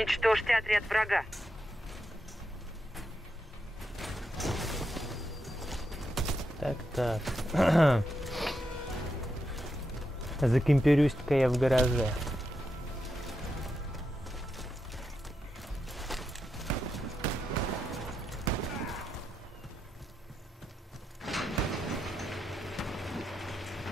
Уничтожьте отряд врага. Так, так. Закемперюсь-ка я в гараже.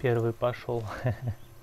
Первый пошел.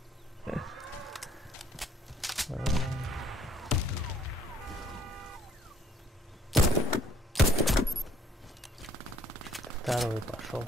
Второй пошел.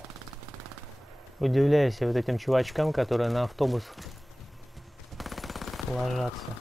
Удивляюсь вот этим чувачкам, которые на автобус ложатся.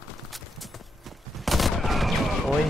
Ой.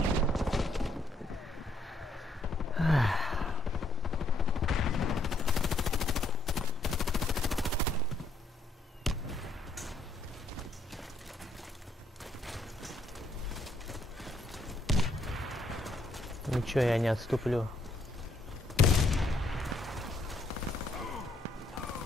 Ничего, я не отступлю.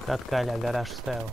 Катка а гараж ставил.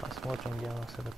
Посмотрим, где у нас этот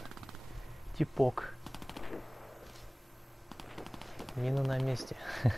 типок. Мина на месте.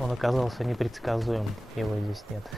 Он оказался непредсказуем, его здесь нет.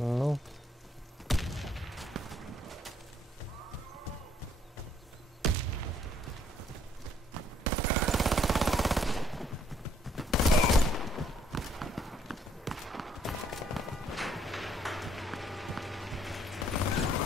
Ну.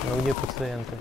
Ну где пациенты?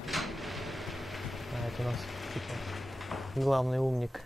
А, это у нас типа главный умник.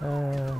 А.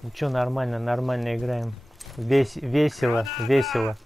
Ну что, нормально, нормально играем. Весь, весело, весело.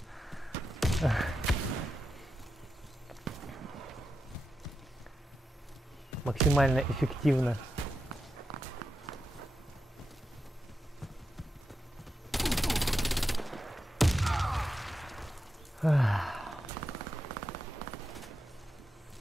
Максимально эффективно.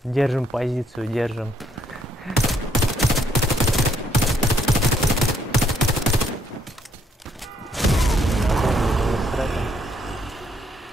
Держим позицию, держим.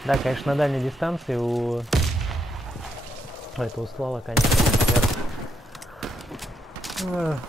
Да, конечно, на дальней дистанции у этого ствола, конечно,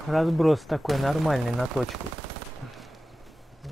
разброс такой нормальный на точку.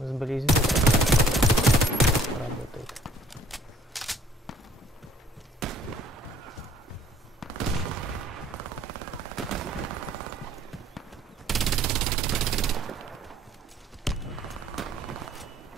Сблизь работает.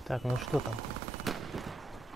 Так, ну что там?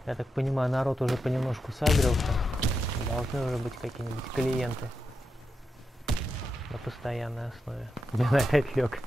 Я так понимаю, народ уже понемножку сагрился. Должны уже быть какие-нибудь клиенты. На постоянной основе. Блин, опять лег.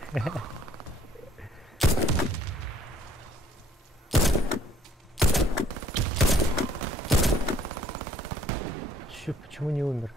Чё, почему не умер?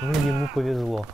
Ну, ему повезло.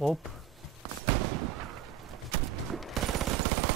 Оп.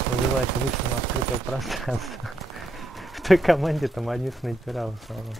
Выбивает выше на открытое пространство. В той команде там одни снайпера в основном.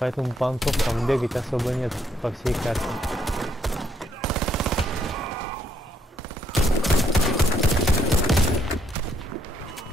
Поэтому понтов там бегать особо нет по всей карте.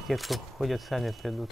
Те, кто ходят, сами придут.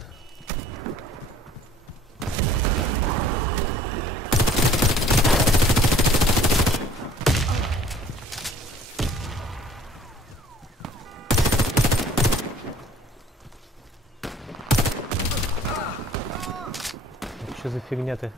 Что за фигня ты?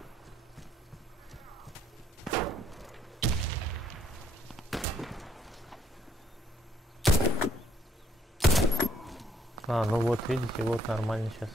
А, ну вот, видите, вот нормально сейчас.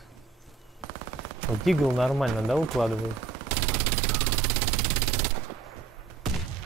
Вот Дигл нормально, да, укладывает?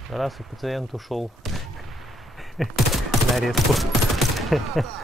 Раз и пациент ушел на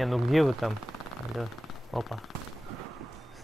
Не, ну где вы там? Алло. Опа.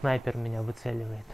Снайпер меня выцеливает.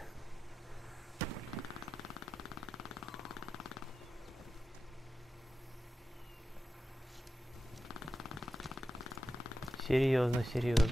Серьезно, серьезно.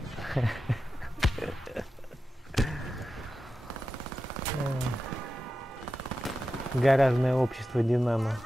Гаражное общество Динамо.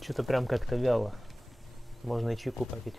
Что-то прям как-то вяло. Можно и чайку попить.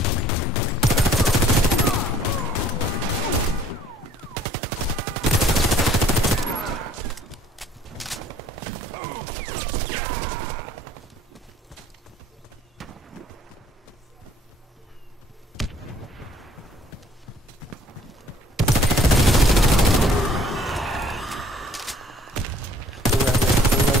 Что за- что за-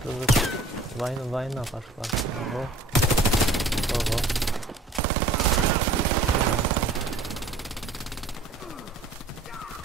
что за- Война, война пошла. Ого. Ого.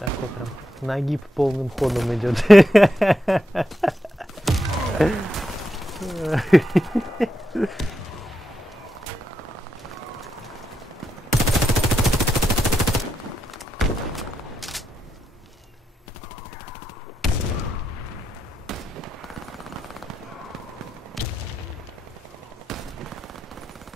Такой прям нагиб полным ходом идет.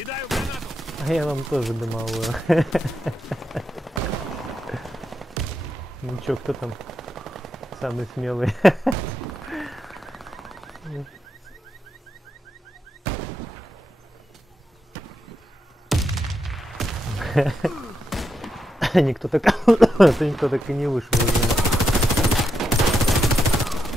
Кидаю гранату! А я вам тоже дымовую. Ну чё, кто там самый смелый? Никто так... Никто так и не вышел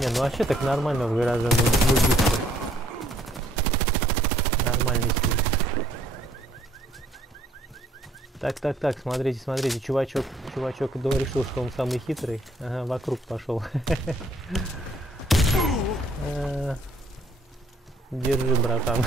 Не, ну вообще так нормально в гараже быстро. Нормальный стиль. Так, так, так, смотрите, смотрите, чувачок, чувачок решил, что он самый хитрый. Ага, вокруг пошел. Э, Держи, братан.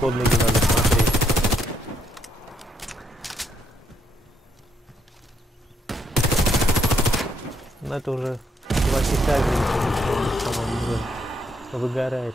Под ноги надо смотреть. Ну это уже по-моему, уже выгорает.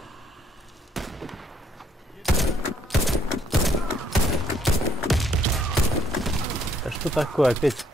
А что такое? Опять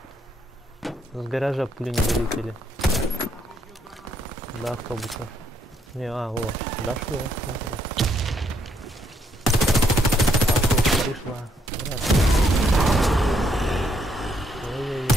с гаража пули не вылетели. До автобуса. Не, а, о, дошло, смотри. Автобус пришла. Ой-ой-ой.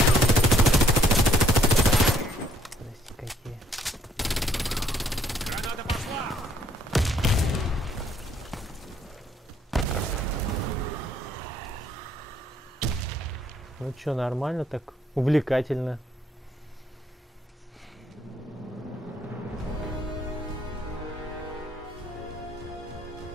Ну чё, нормально так, увлекательно.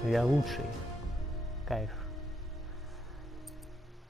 Я лучший. Кайф.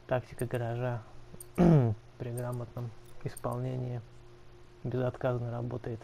Тактика гаража при грамотном исполнении безотказно работает.